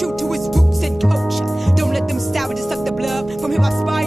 true to its roots and culture. Don't let them savages suck the blood from hip hop spine.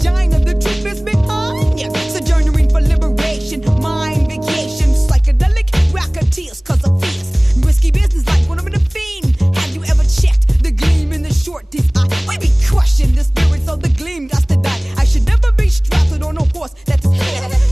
Vagina, the truth is behind ya. Sojourning for liberation, mind vacation, psychedelic racketeers, cause of fears. Risky business like one of the fiend. Have you ever checked the gleam in the short this eye? We be crushing the spirits of the gleam, got to die. I should never be strapped on a horse that's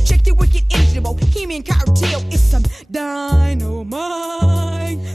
Check the wicked engine, bohemian cartel, it's some dynamite.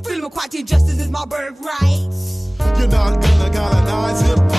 Freedom, equality, justice is my birthright. You're not gonna colonize hip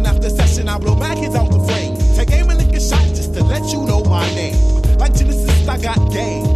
Session after session, I blow my kids out the frame. Take aim and lick a shot just to let you know my name. Like Genesis, I got game.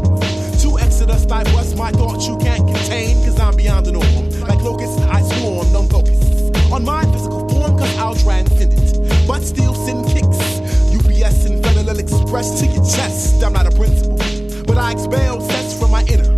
Two Exodus, I bust my thoughts you can't contain, cause I'm beyond the norm. Like locusts, I swarm, don't focus on my physical form, cause I'll transcend it. But still send kicks. UPS and Federal Express to your chest. I'm not a principal, but I expel sets from my inner.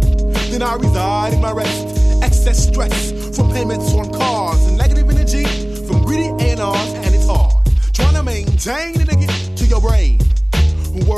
Then I reside in my rest. Excess stress from payments on cars and negative energy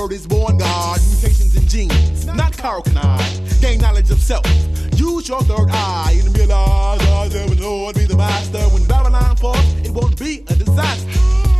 Word is born, God. Mutations in genes, not can Gain knowledge of self. Use your third eye and realize oh, I never Lord be the master. When Babylon falls, it won't be a disaster.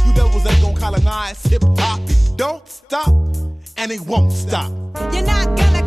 You devils ain't gonna colonize hip hop. It don't stop, and it won't stop. You're not gonna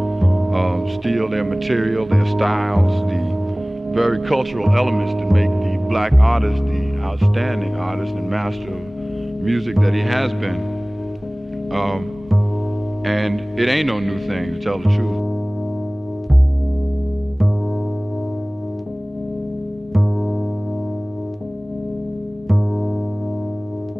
uh, steal their material, their styles, the very cultural elements that make the black artist the outstanding artist and master of music that he has been. Um, and it ain't no new thing, to tell the truth.